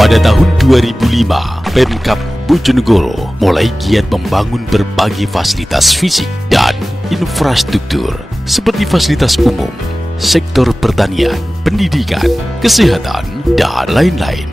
Pada tahun 2005, Pemkap Bojonegoro mulai giat membangun berbagai fasilitas fisik dan infrastruktur seperti fasilitas umum, sektor pertanian, pendidikan, kesehatan, dan lain-lain.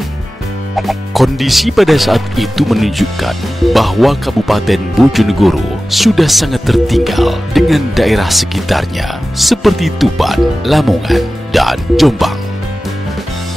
Kondisi pada saat itu menunjukkan bahwa Kabupaten Bojonegoro sudah sangat tertinggal dengan daerah sekitarnya seperti Tuban, Lamongan, dan Jombang.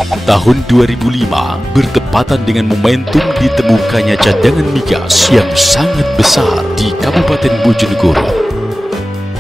Tahun 2005 bertepatan dengan momentum ditemukannya cadangan migas yang sangat besar di Kabupaten Bojonegoro.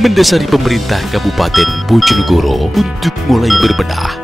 Mendasari pemerintah Kabupaten Bojonegoro untuk mulai berbenah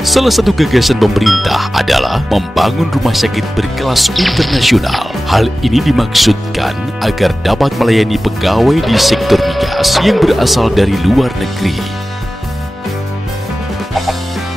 Salah satu gagasan pemerintah adalah membangun rumah sakit berkelas internasional. Hal ini dimaksudkan agar dapat melayani pegawai di sektor migas yang berasal dari luar negeri.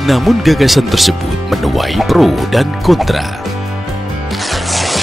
Namun gagasan tersebut menuai pro dan kontra.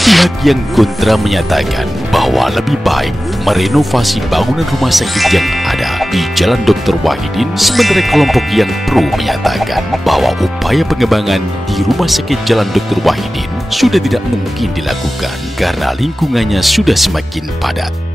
Pihak yang kontra menyatakan bahwa lebih baik merenovasi bangunan rumah sakit yang ada di Jalan Dr. Wahidin, sementara kelompok yang pro menyatakan bahwa upaya pengembangan di Rumah Sakit Jalan Dr. Wahidin sudah tidak mungkin dilakukan karena lingkungannya sudah semakin padat.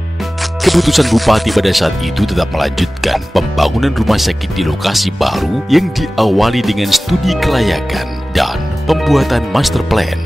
Keputusan bupati pada saat itu tetap melanjutkan pembangunan rumah sakit di lokasi baru yang diawali dengan studi kelayakan dan pembuatan master plan.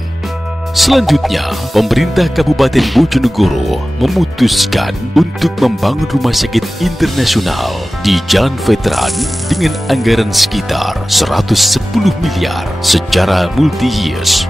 Selanjutnya, pemerintah Kabupaten Bojonegoro memutuskan untuk membangun rumah sakit internasional di Jalan Veteran dengan anggaran sekitar 110 miliar secara multi-years.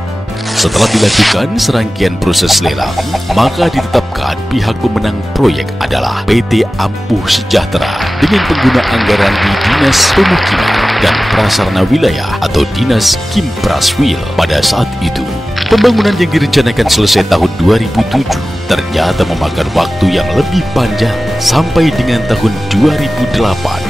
Setelah dilakukan serangkaian proses lelang, maka ditetapkan pihak pemenang proyek adalah PT Ampuh Sejahtera dengan pengguna anggaran di Dinas Pemukiman dan Prasarana Wilayah atau Dinas Kimpraswil pada saat itu. Pembangunan yang direncanakan selesai tahun 2007 ternyata memakan waktu yang lebih panjang sampai dengan tahun 2008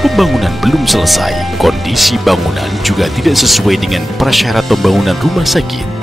pembangunan belum selesai. Kondisi bangunan juga tidak sesuai dengan prasyarat pembangunan rumah sakit.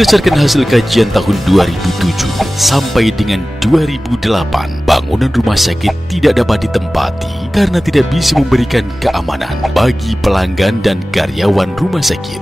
Berdasarkan hasil kajian tahun 2007 sampai dengan 2008, bangunan rumah sakit tidak dapat ditempati karena tidak bisa memberikan keamanan bagi pelanggan dan karyawan rumah sakit.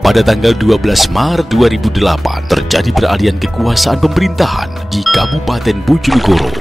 Pada tanggal 12 Maret 2008 terjadi peralihan kekuasaan pemerintahan di Kabupaten Bojonegoro.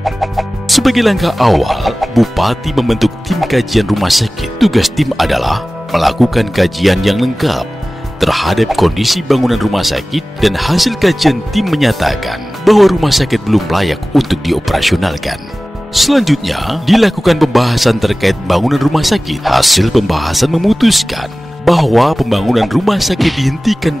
Sebagai langkah awal, Bupati membentuk tim kajian rumah sakit. Tugas tim adalah melakukan kajian yang lengkap terhadap kondisi bangunan rumah sakit dan hasil kajian tim menyatakan bahwa rumah sakit belum layak untuk dioperasionalkan. Selanjutnya, dilakukan pembahasan terkait bangunan rumah sakit. Hasil pembahasan memutuskan bahwa pembangunan rumah sakit dihentikan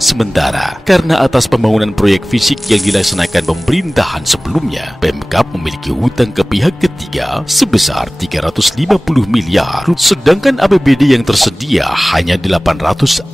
sementara karena atas pembangunan proyek fisik yang dilaksanakan pemerintahan sebelumnya, Pemkap memiliki hutang ke pihak ketiga sebesar 350 miliar, sedangkan APBD yang tersedia hanya 849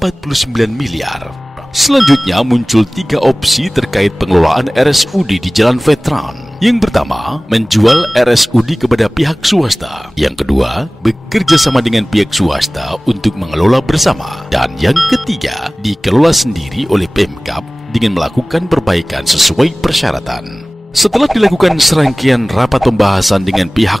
miliar. Selanjutnya muncul tiga opsi terkait pengelolaan RSUD di Jalan Veteran. Yang pertama, menjual RSUD kepada pihak swasta. Yang kedua, bekerja sama dengan pihak swasta untuk mengelola bersama. Dan yang ketiga, dikelola sendiri oleh Pemkap dengan melakukan perbaikan sesuai persyaratan. Setelah dilakukan serangkaian rapat pembahasan dengan pihak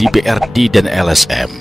DPRD dan LSM,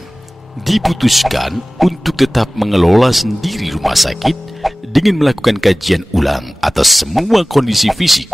diputuskan untuk tetap mengelola sendiri rumah sakit dengan melakukan kajian ulang atas semua kondisi fisik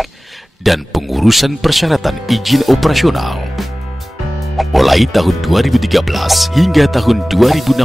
dan pengurusan persyaratan izin operasional. Mulai tahun 2013 hingga tahun 2016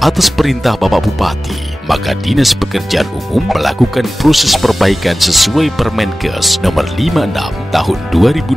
atas perintah Bapak Bupati, maka Dinas Pekerjaan Umum melakukan proses perbaikan sesuai Permenkes nomor 56 tahun 2016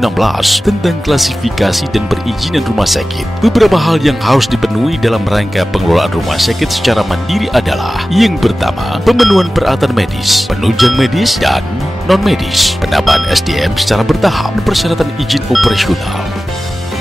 tentang klasifikasi dan perizinan rumah sakit. Beberapa hal yang harus dipenuhi dalam rangka pengelolaan rumah sakit secara mandiri adalah yang pertama, pemenuhan peralatan medis, penunjang medis, dan non-medis, penambahan SDM secara bertahap, persyaratan izin operasional,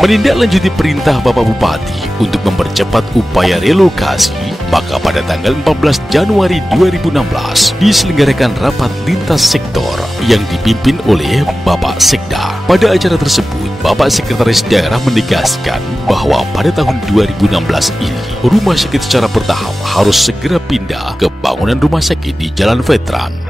Menindaklanjuti perintah Bapak Bupati untuk mempercepat upaya relokasi, maka pada tanggal 14 Januari 2016 diselenggarakan rapat lintas sektor yang dipimpin oleh Bapak Sekda. Pada acara tersebut, Bapak Sekretaris Daerah menegaskan bahwa pada tahun 2016 ini, rumah sakit secara bertahap harus segera pindah ke bangunan rumah sakit di Jalan Veteran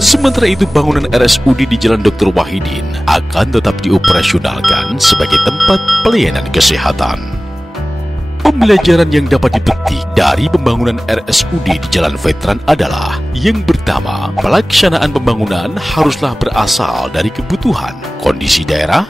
Sementara itu bangunan RSUD di Jalan Dr. Wahidin akan tetap dioperasionalkan sebagai tempat pelayanan kesehatan. Pembelajaran yang dapat dipetik dari pembangunan RSUD di Jalan Veteran adalah yang pertama, pelaksanaan pembangunan haruslah berasal dari kebutuhan, kondisi daerah,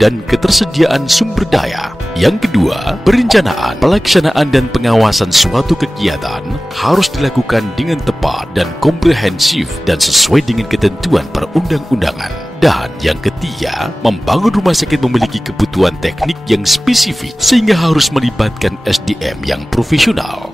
dan ketersediaan sumber daya. Yang kedua, perencanaan, pelaksanaan dan pengawasan suatu kegiatan harus dilakukan dengan tepat dan komprehensif dan sesuai dengan ketentuan perundang-undangan. Dan yang ketiga, membangun rumah sakit memiliki kebutuhan teknik yang spesifik sehingga harus melibatkan SDM yang profesional.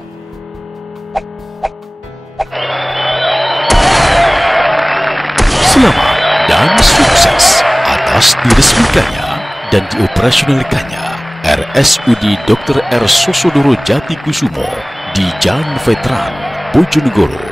Selamat dan sukses atas diresmikannya dan dioperasionalkannya RSUD Dr. R. Sosodoro Jati Kusumo di Jalan Veteran, Bojonegoro.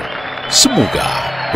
Semoga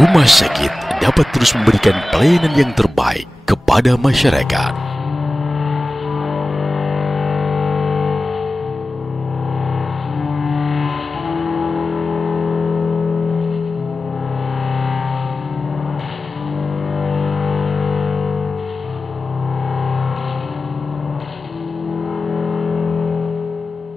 rumah sakit dapat terus memberikan pelayanan yang terbaik kepada masyarakat